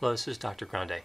Hello, this is Dr. Grande.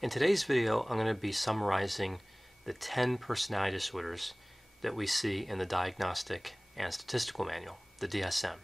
In today's video, I'm going to be summarizing the 10 personality disorders that we see in the Diagnostic and Statistical Manual, the DSM.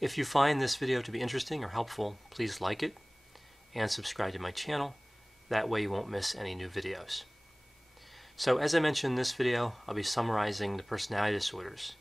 If you find this video to be interesting or helpful, please like it and subscribe to my channel. That way you won't miss any new videos. So as I mentioned in this video, I'll be summarizing the personality disorders.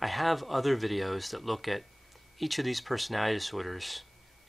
I have other videos that look at each of these personality disorders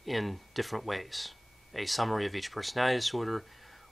in different ways a summary of each personality disorder,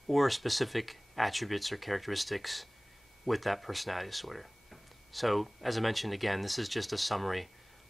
or specific attributes or characteristics with that personality disorder. So, as I mentioned again, this is just a summary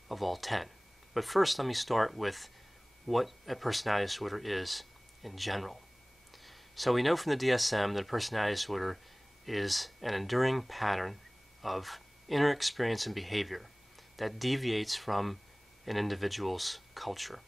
of all 10. But first, let me start with what a personality disorder is in general. So, we know from the DSM that a personality disorder is an enduring pattern of inner experience and behavior that deviates from an individual's culture.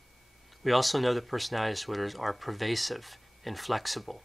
We also know that personality disorders are pervasive and flexible,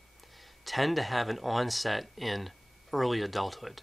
tend to have an onset in early adulthood,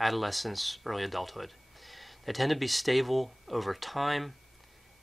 adolescence, early adulthood. They tend to be stable over time,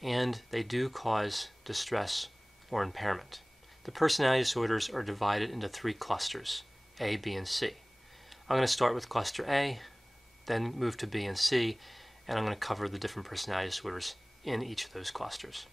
and they do cause distress or impairment. The personality disorders are divided into three clusters A, B, and C. I'm going to start with cluster A, then move to B and C, and I'm going to cover the different personality disorders in each of those clusters.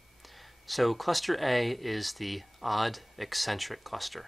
So cluster A is the odd eccentric cluster.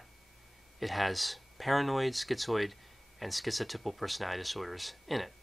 It has paranoid, schizoid, and schizotypal personality disorders in it.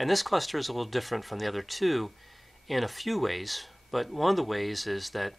And this cluster is a little different from the other two in a few ways, but one of the ways is that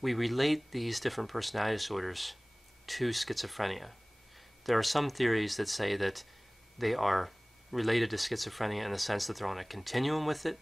we relate these different personality disorders to schizophrenia. There are some theories that say that they are related to schizophrenia in the sense that they're on a continuum with it,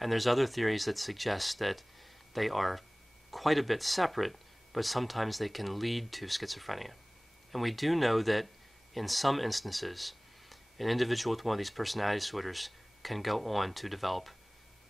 and there's other theories that suggest that they are quite a bit separate, but sometimes they can lead to schizophrenia. And we do know that in some instances, an individual with one of these personality disorders can go on to develop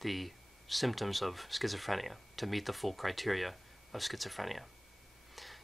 the symptoms of schizophrenia to meet the full criteria of schizophrenia.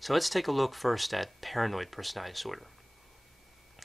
So let's take a look first at paranoid personality disorder.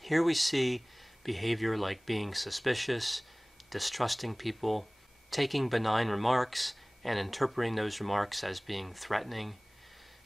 Here we see behavior like being suspicious, distrusting people, taking benign remarks and interpreting those remarks as being threatening,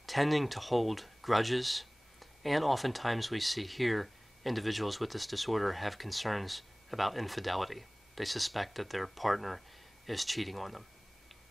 tending to hold grudges, and oftentimes we see here individuals with this disorder have concerns about infidelity. They suspect that their partner is cheating on them.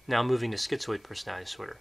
Now moving to schizoid personality disorder.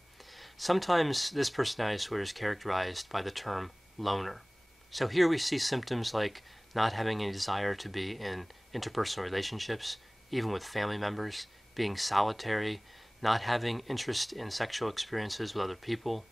Sometimes this personality disorder is characterized by the term loner. So here we see symptoms like not having any desire to be in interpersonal relationships, even with family members, being solitary, not having interest in sexual experiences with other people,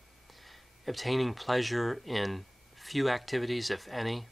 obtaining pleasure in few activities, if any,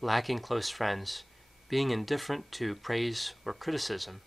lacking close friends, being indifferent to praise or criticism,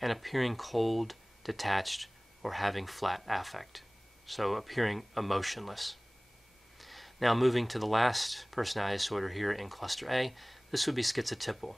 and appearing cold, detached, or having flat affect. So appearing emotionless. Now moving to the last personality disorder here in cluster A, this would be schizotypal.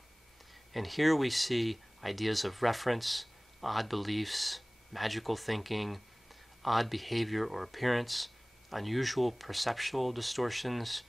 And here we see ideas of reference, odd beliefs, magical thinking, odd behavior or appearance, unusual perceptual distortions,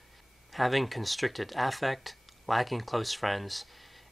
having constricted affect, lacking close friends,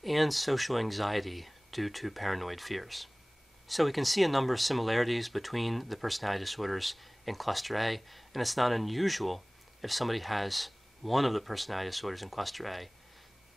and social anxiety due to paranoid fears. So we can see a number of similarities between the personality disorders in cluster A, and it's not unusual if somebody has one of the personality disorders in cluster A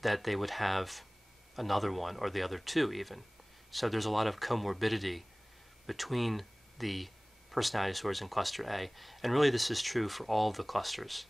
that they would have another one or the other two even. So there's a lot of comorbidity between the personality disorders in cluster A, and really this is true for all of the clusters.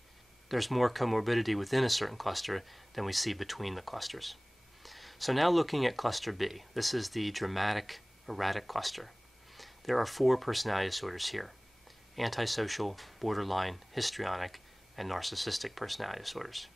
There's more comorbidity within a certain cluster than we see between the clusters. So now looking at cluster B, this is the dramatic erratic cluster. There are four personality disorders here antisocial, borderline, histrionic, and narcissistic personality disorders.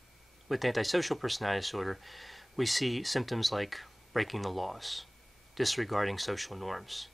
With antisocial personality disorder, we see symptoms like breaking the laws, disregarding social norms,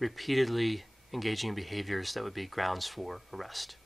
repeatedly engaging in behaviors that would be grounds for arrest.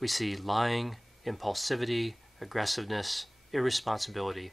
We see lying, impulsivity, aggressiveness, irresponsibility,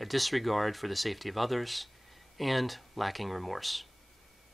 a disregard for the safety of others, and lacking remorse.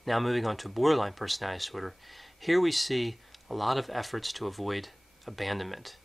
Now, moving on to borderline personality disorder, here we see a lot of efforts to avoid abandonment,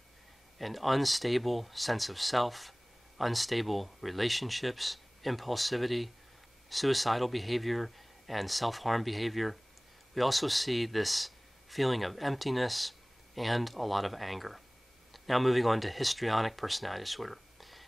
an unstable sense of self, unstable relationships, impulsivity, suicidal behavior, and self harm behavior, we also see this feeling of emptiness and a lot of anger. Now moving on to histrionic personality disorder.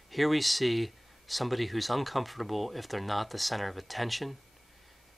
Here we see somebody who's uncomfortable if they're not the center of attention.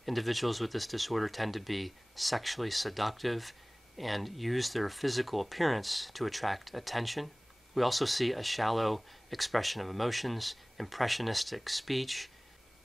Individuals with this disorder tend to be sexually seductive and use their physical appearance to attract attention. We also see a shallow expression of emotions, impressionistic speech,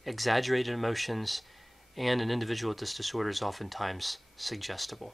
exaggerated emotions, and an individual with this disorder is oftentimes suggestible.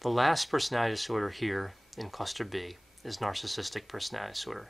The last personality disorder here in cluster B is narcissistic personality disorder.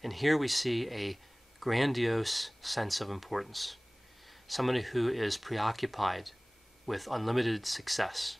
And here we see a grandiose sense of importance. Somebody who is preoccupied with unlimited success.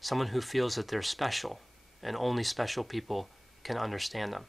Someone who feels that they're special and only special people can understand them.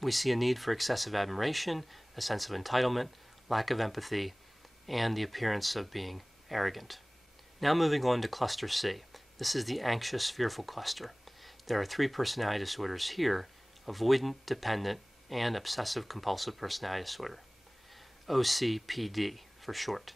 We see a need for excessive admiration, a sense of entitlement, lack of empathy, and the appearance of being arrogant. Now moving on to cluster C. This is the anxious, fearful cluster. There are three personality disorders here, avoidant, dependent, and obsessive compulsive personality disorder. OCPD for short.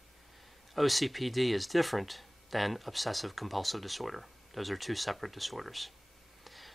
OCPD is different than obsessive compulsive disorder. Those are two separate disorders.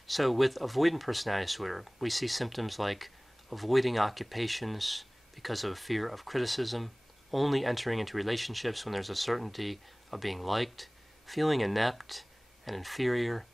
So with avoidant personality disorder, we see symptoms like avoiding occupations because of fear of criticism, only entering into relationships when there's a certainty of being liked, feeling inept and inferior,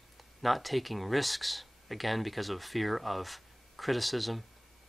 not taking risks, again because of fear of criticism.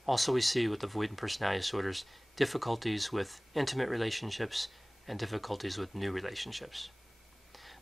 Also, we see with avoidant personality disorders difficulties with intimate relationships and difficulties with new relationships.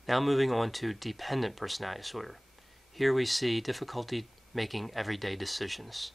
Now, moving on to dependent personality disorder. Here we see difficulty making everyday decisions,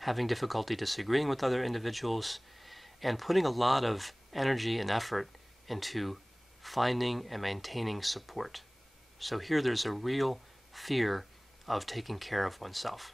having difficulty disagreeing with other individuals, and putting a lot of energy and effort into finding and maintaining support. So here there's a real fear of taking care of oneself.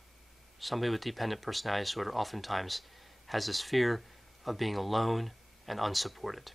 Somebody with dependent personality disorder oftentimes has this fear of being alone and unsupported.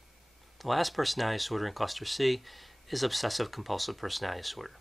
The last personality disorder in cluster C is obsessive compulsive personality disorder.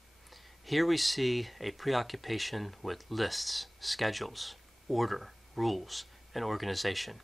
Here we see a preoccupation with lists, schedules, order, rules, and organization.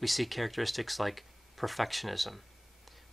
We see characteristics like perfectionism,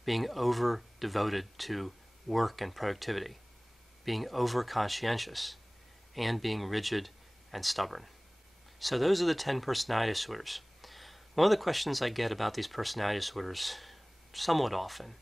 being over devoted to work and productivity, being over conscientious, and being rigid and stubborn. So, those are the 10 personality disorders. One of the questions I get about these personality disorders somewhat often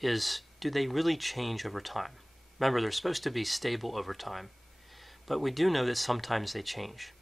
is do they really change over time? Remember, they're supposed to be stable over time, but we do know that sometimes they change.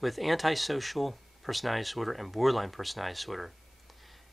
With antisocial personality disorder and borderline personality disorder,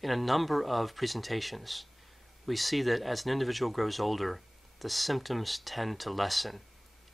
in a number of presentations, we see that as an individual grows older, the symptoms tend to lessen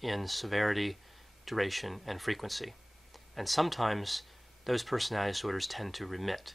in severity, duration, and frequency. And sometimes those personality disorders tend to remit.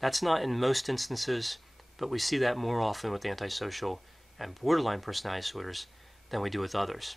That's not in most instances, but we see that more often with antisocial and borderline personality disorders than we do with others.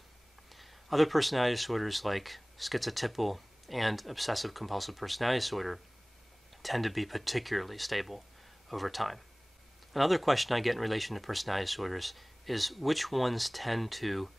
Other personality disorders like schizotypal and obsessive compulsive personality disorder tend to be particularly stable over time. Another question I get in relation to personality disorders is which ones tend to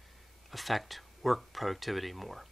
affect work productivity more.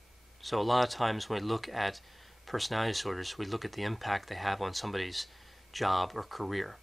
So a lot of times when we look at personality disorders, we look at the impact they have on somebody's job or career.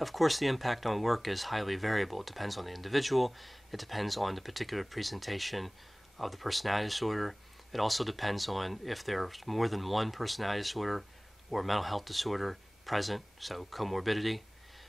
Of course, the impact on work is highly variable. It depends on the individual, it depends on the particular presentation of the personality disorder. It also depends on if there's more than one personality disorder or mental health disorder present, so comorbidity.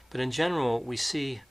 But in general, we see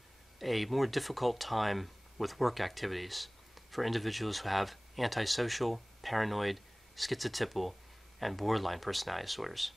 a more difficult time with work activities for individuals who have antisocial, paranoid, schizotypal, and borderline personality disorders,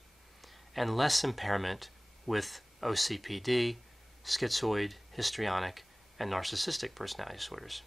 and less impairment with OCPD, schizoid, histrionic, and narcissistic personality disorders.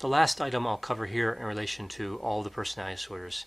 The last item I'll cover here in relation to all the personality disorders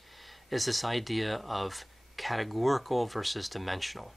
is this idea of categorical versus dimensional.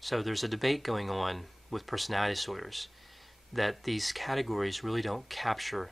So there's a debate going on with personality disorders that these categories really don't capture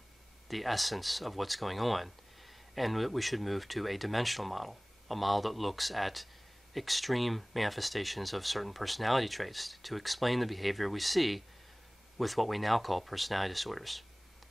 the essence of what's going on, and that we should move to a dimensional model, a model that looks at extreme manifestations of certain personality traits to explain the behavior we see with what we now call personality disorders.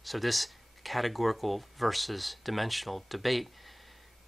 So this categorical versus dimensional debate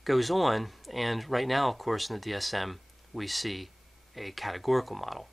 goes on, and right now, of course, in the DSM, we see a categorical model.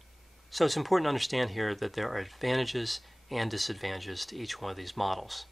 So it's important to understand here that there are advantages and disadvantages to each one of these models.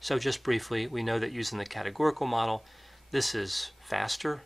So just briefly, we know that using the categorical model, this is faster,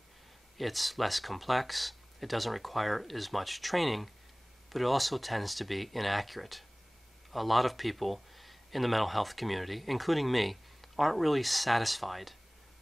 It's less complex, it doesn't require as much training, but it also tends to be inaccurate. A lot of people in the mental health community, including me, aren't really satisfied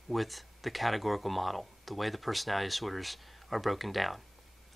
with the categorical model, the way the personality disorders are broken down.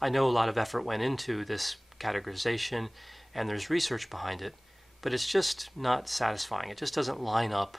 I know a lot of effort went into this categorization and there's research behind it, but it's just not satisfying. It just doesn't line up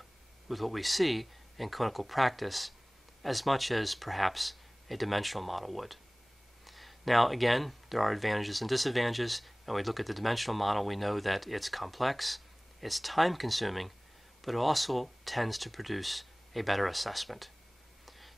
with what we see in clinical practice as much as perhaps a dimensional model would. Now, again, there are advantages and disadvantages, and we look at the dimensional model, we know that it's complex, it's time consuming, but it also tends to produce a better assessment.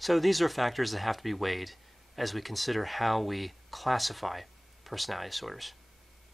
So these are factors that have to be weighed as we consider how we classify personality disorders.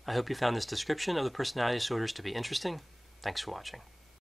I hope you found this description of the personality disorders to be interesting. Thanks for watching.